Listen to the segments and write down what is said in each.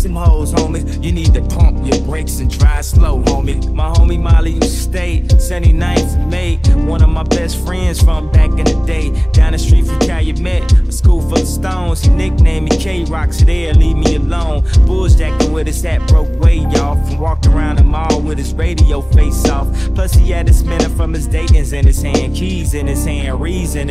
some hoes, homie. You need to pump your brakes and drive slow, homie. My homie Mali used to stay 79th and May. One of my best friends from back in the day. Down the street from Calumet, a school full of stones. He nicknamed me K-Rock, so there, leave me alone. Bulls jacking with his hat broke way off. And walked around the mall with his radio face off. Plus, he had a spinner from his Dayton's in his hand. Keys in his hand. Reason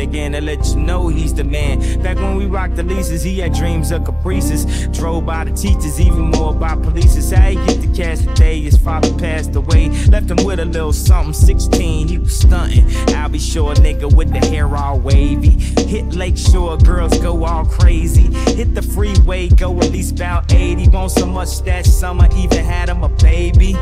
again to let you know he's the man. When we rocked the leases, he had dreams of caprices. Drove by the teachers, even more by police. How he get the cash today? His father passed away. Left him with a little something. 16, he was stunting. I'll be sure, nigga, with the hair all wavy. Hit Lake Shore, girls go all crazy. Hit the freeway, go at least about 80. Want so much that summer, even had him a baby.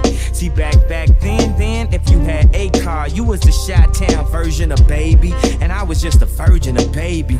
See, back back then, then, if you had a car, you was the Town version of baby. And I was just a virgin of baby.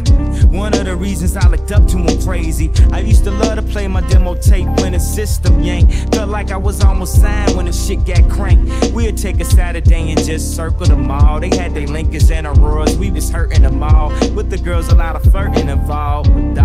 One of the reasons I looked up to him crazy. I used to love to play my demo tape when the system yanked. Felt like I was almost signed when the shit got cranked. We'd take a Saturday and just circle the mall. They had their Lincolns and Auroras, we was hurting them all. With the girls, a lot of flirting involved. But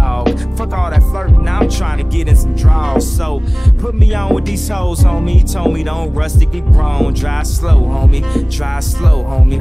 So put me on with these hoes, homie. He told me don't rush to get grown. Drive slow, homie. Drive slow, homie.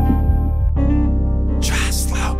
Drive slow.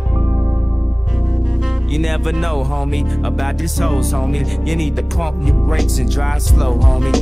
You never know, homie, about this hoes, homie. You need to pump your brakes and drive slow, homie.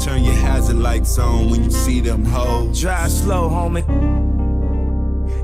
Turn your hazard lights on when you see them hoes. Drive slow, homie.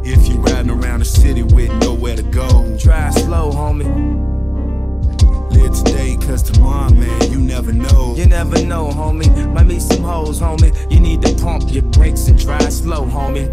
If you're riding around the city with nowhere to go. Drive slow, homie. Never know, homie. Might meet some hoes, homie. You need to pump your brakes and drive slow, homie.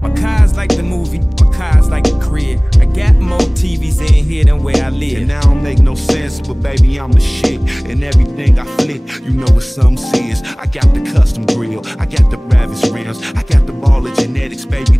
My car's like the movie, my car's like the crib. I got more TVs in here than where I live. And now don't make no sense, but baby, I'm the shit. And everything I flip, you know what some is. I got the custom grill, I got the Ravis rims, I got the ball of genetics, baby,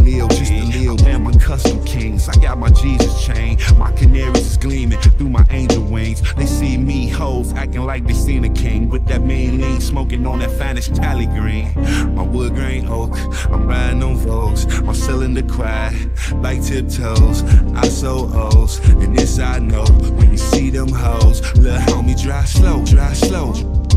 Just the Lil. Man, my custom kings, I got my Jesus chain. My canaries is gleaming through my angel wings. They see me hoes acting like they seen a king with that mean lean, smoking on that finest tally green. My wood grain oak, I'm riding on Vogues. My cylinder quiet, like tiptoes. I so O's, and this I know. When you see them hoes, little homie, drive slow, drive slow.